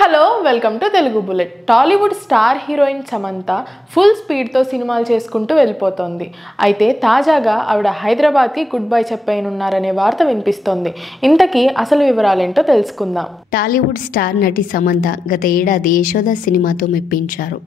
Hello welcome to Telugu bullet. Tollywood star heroine Samantha full స్పీడ్తో సినిమాలు చేసుకుంటూ వెళ్ళిపోతోంది. అయితే తాజాగా ఆవిడ హైదరాబాద్కి గుడ్ బై చెప్పేయనున్నారనే వార్త వినిపిస్తోంది. ఇంతకీ అసలు వివరాలేంటో తెలుసుకుందాం. టాలీవుడ్ స్టార్ నటి సమంత గత ఏడాది యశోద సినిమాతో మెప్పించారు.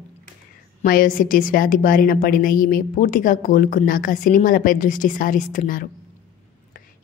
మయోసిటిస్ వ్యాధి బారిన పడిన ఈమె పూర్తిగా కోలుకున్నాక సినిమాలపై దృష్టి సారిస్తున్నారు.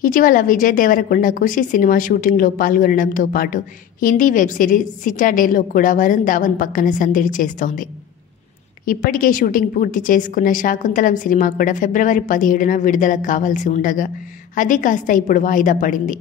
ఇటీవల విజయ్ దేవరకొండ ఖుషి సినిమా షూటింగ్లో పాల్గొనడంతో పాటు హిందీ వెబ్ సిరీస్ సిటాడేలో కూడా వరుణ్ ధావన్ పక్కన సందడి చేస్తోంది. ఇప్పటికే షూటింగ్ పూర్తి చేసుకున్న శాకుంతలం సినిమా కూడా ఫిబ్రవరి పదిహేడున విడుదల కావాల్సి ఉండగా అది కాస్త ఇప్పుడు వాయిదా పడింది.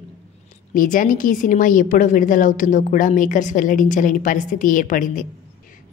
నిజానికి ఈ సినిమా ఎప్పుడో విడుదలవుతుందో కూడా మేకర్స్ వెల్లడించలేని పరిస్థితి ఏర్పడింది.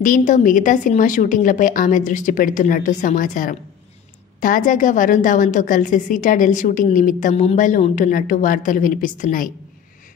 దీంతో మిగతా సినిమా షూటింగ్లపై ఆమె దృష్టి పెడుతున్నట్టు సమాచారం. తాజాగా వరుణ్ ధావన్తో కలిసి సీటాడెల్ షూటింగ్ నిమిత్తం ముంబైలో ఉంటున్నట్టు వార్తలు వినిపిస్తున్నాయి.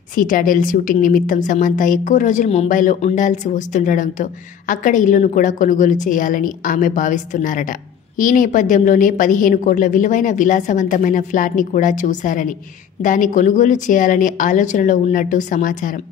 సీటాడెల్ షూటింగ్ నిమిత్తం సమంత ఎక్కువ రోజులు ముంబైలో ఉండాల్సి వస్తుండడంతో అక్కడ ఇల్లును కూడా కొనుగోలు చేయాలని ఆమె భావిస్తున్నారట. ఈ నేపథ్యంలోనే పదిహేను కోట్ల విలువైన విలాసవంతమైన ఫ్లాట్ని కూడా చూశారని దాన్ని కొనుగోలు చేయాలనే ఆలోచనలో ఉన్నట్టు సమాచారం.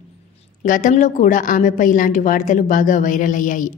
గతంలో కూడా ఆమెపై ఇలాంటి వార్తలు బాగా వైరల్ అయ్యాయి.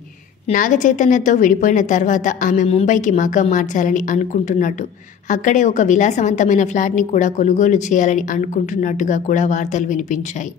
నాగచైతన్యతో విడిపోయిన తర్వాత ఆమె ముంబైకి మకం మార్చాలని అనుకుంటున్నట్టు. అక్కడే ఒక విలాసవంతమైన ఫ్లాట్ని కూడా కొనుగోలు చేయాలని అనుకుంటున్నట్టుగా కూడా వార్తలు వినిపించాయి.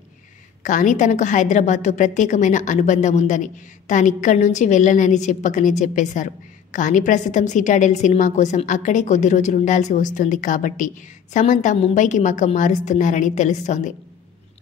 కానీ తనకు హైదరాబాద్తో ప్రత్యేకమైన అనుబంధం ఉందని తాను ఇక్కడి నుంచి వెళ్ళనని చెప్పకనే చెప్పేశారు. కానీ ప్రస్తుతం సిటాడెల్ సినిమా కోసం అక్కడే కొద్ది రోజులు ఉండాల్సి వస్తుంది కాబట్టి సమంత ముంబైకి మకం మారుస్తున్నారని తెలుస్తోంది.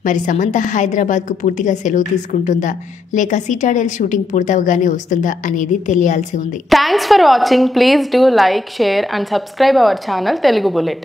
మరి సమంత హైదరాబాద్కు పూర్తిగా సెలవు తీసుకుంటుందా? లేక సీటాడెల్ షూటింగ్ పూర్తవగానే వస్తుందా అనేది తెలియాల్సి ఉంది. Thanks for watching please do like share and subscribe our channel Telugu bullet